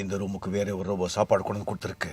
இந்த ரூமுக்கு வேறு ஒரு ரூபா சாப்பாடு கொண்டு வந்து கொடுத்துருக்கு.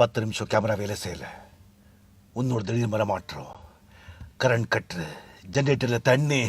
பத்து நிமிஷம் கேமரா வேலை செய்யல. உன்னோட திடீர் மர மாற்றம் கரண்ட் கட்டு ஜென்ரேட்டரில் தண்ணி.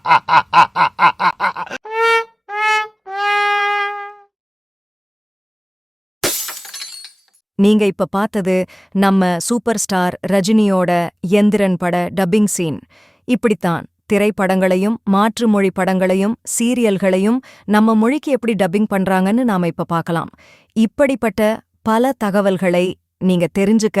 நீங்க இப்ப பார்த்தது நம்ம சூப்பர் ஸ்டார் ரஜினியோட எந்திரன் பட டப்பிங் சீன் இப்படித்தான். திரைப்படங்களையும் மாற்று மொழி படங்களையும் சீரியல்களையும் நம்ம மொழிக்கு எப்படி டப்பிங் பண்றாங்கன்னு நாம இப்ப பார்க்கலாம். இப்படிப்பட்ட பல தகவல்களை நீங்க தெரிஞ்சுக்க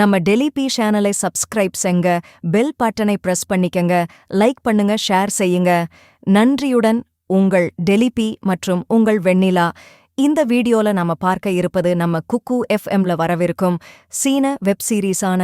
நம்ம டெலிபி சேனலை சப்ஸ்கிரைப் செய்ங்க பெல் பட்டனை பிரஸ் பண்ணிக்கங்க லைக் பண்ணுங்க ஷேர் செய்யுங்க. நன்றியுடன் உங்கள் டெலிபி மற்றும் உங்கள் வெண்ணிலா. இந்த வீடியோல நாம பார்க்க இருப்பது நம்ம குக்கு எஃப்எம்ல வரவிருக்கும் சீன வெப் சீரிஸான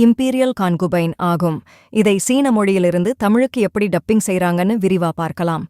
இம்பீரியல் கான்குபைன் ஆகும். இதை சீன மொழியிலிருந்து தமிழுக்கு எப்படி டப்பிங் செய்றாங்கன்னு விரிவா பார்க்கலாம்.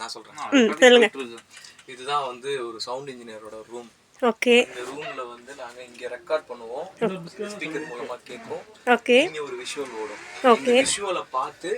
நான் சொல்றேன். இதுதான் வந்து ஒரு சவுண்ட் இன்ஜினியரோட ரூம் ஓகே. இந்த ரூம்ல வந்து நாங்க இங்க ரெக்கார்ட் பண்ணுவோம். ஸ்பீக்கர் மூலமா கேட்கும் ஓகே. இங்க ஒரு விஷுவல் ஓடும். இந்த விஷுவலை பார்த்து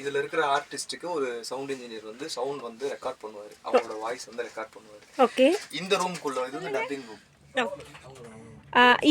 இதுல இருக்கிற ஆர்டிஸ்டுக்கு ஒரு சவுண்ட் இன்ஜினியர் வந்து சவுண்ட் வந்து ரெக்கார்ட் பண்ணுவாரு. அவங்களோட வாய்ஸ் வந்து ரெக்கார்ட் பண்ணுவாரு. ஓகே. இந்த ரூம்குள்ள இது வந்து டப்பிங் ரூம்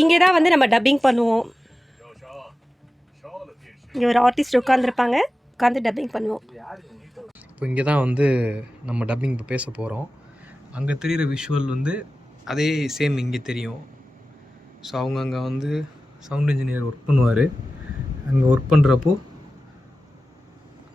இங்கே தான் வந்து நம்ம டப்பிங் பண்ணுவோம். இங்கே ஒரு ஆர்டிஸ்ட் உட்காந்துருப்பாங்க உட்காந்து டப்பிங் பண்ணுவோம். இப்போ இங்கே தான் வந்து நம்ம டப்பிங் இப்போ பேச போகிறோம் அங்கே தெரிகிற விஷுவல் வந்து அதே சேம் இங்கே தெரியும். ஸோ அவங்க அங்கே வந்து சவுண்ட் இன்ஜினியர் ஒர்க் பண்ணுவார். அங்கே ஒர்க் பண்ணுறப்போ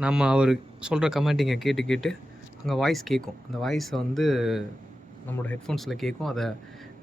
நம்ம அவர் சொல்கிற கமெண்டிங்கை கேட்டு கேட்டு அங்கே வாய்ஸ் கேட்கும் அந்த வாய்ஸை வந்து நம்மளோட ஹெட்ஃபோன்ஸில் கேட்கும் அதை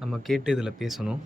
நம்ம கேட்டு இதில் பேசணும்.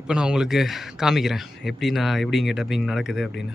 இப்போ நான் உங்களுக்கு காமிக்கிறேன். எப்படி நான் எப்படி இங்கே டப்பிங் நடக்குது அப்படின்னு.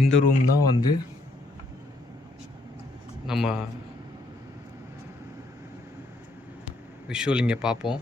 இந்த ரூம் தான் வந்து நம்ம விஷுவல் இங்கே பார்ப்போம்.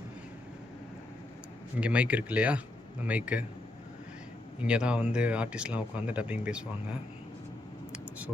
இங்கே மைக் இருக்கு இல்லையா? இந்த மைக்கு இங்கே தான் வந்து ஆர்டிஸ்ட்லாம் உட்காந்து டப்பிங் பேசுவாங்க. ஸோ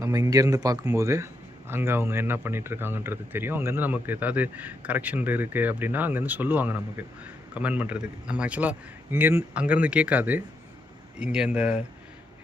நம்ம இங்கேருந்து பார்க்கும்போது அங்கே அவங்க என்ன பண்ணிகிட்ருக்காங்கன்றது தெரியும். அங்கேருந்து நமக்கு ஏதாவது கரெக்ஷன் இருக்குது அப்படின்னா அங்கேருந்து சொல்லுவாங்க நமக்கு கமெண்ட் பண்ணுறதுக்கு நம்ம ஆக்சுவலாக இங்கேருந்து அங்கேருந்து கேட்காது. இங்கே இந்த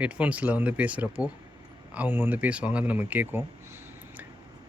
ஹெட்ஃபோன்ஸில் வந்து பேசுகிறப்போ அவங்க வந்து பேசுவாங்க அது நமக்கு கேட்கும்.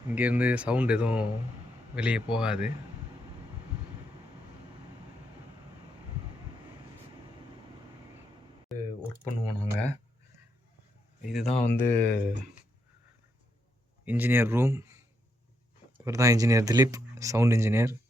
இங்கேருந்து சவுண்ட் எதுவும் வெளியே போகாது. ஒர்க் பண்ணுவோம் நாங்கள் இதுதான் வந்து இன்ஜினியர் ரூம் இவர் தான் இன்ஜினியர் திலீப் சவுண்ட் இன்ஜினியர்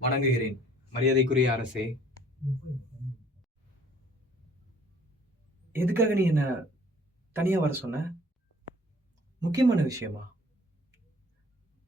வணங்குகிறேன். மரியாதைக்குரிய அரசே. எதுக்காக நீ என்ன தனியா வர சொன்ன? முக்கியமான விஷயமா?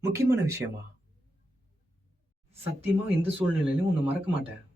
முக்கியமான விஷயமா? சத்தியமா எந்த சூழ்நிலையிலும் உன்னை மறக்க மாட்டேன்.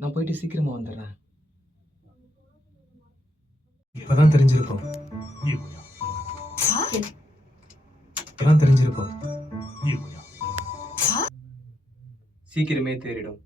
நான் போயிட்டு சீக்கிரமா வந்துடுறேன். இப்பதான் தெரிஞ்சிருக்கும். இப்பதான் தெரிஞ்சிருக்கும். சீக்கிரமே தேறிடும்.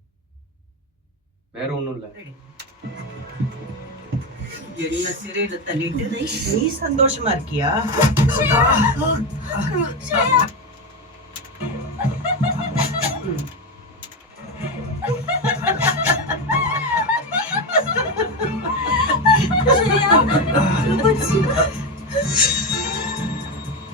வேற ஒன்றும் இல்லை. என்ன சிறையில தள்ளிட்டு நீ சந்தோஷமா இருக்கியா?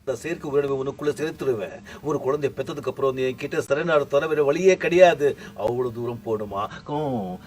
இந்த சேர்க்கு உடனே உனக்குள்ள சேர்த்துருவேன் ஒரு குழந்தை பெத்ததுக்கு அப்புறம் நீ என்கிட்ட சரணாடு தர வேற வழியே கிடையாது. அவ்வளவு தூரம் போடுமா go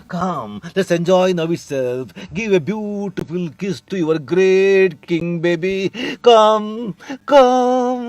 come let's enjoy now itself give a beautiful kiss to your great king baby come come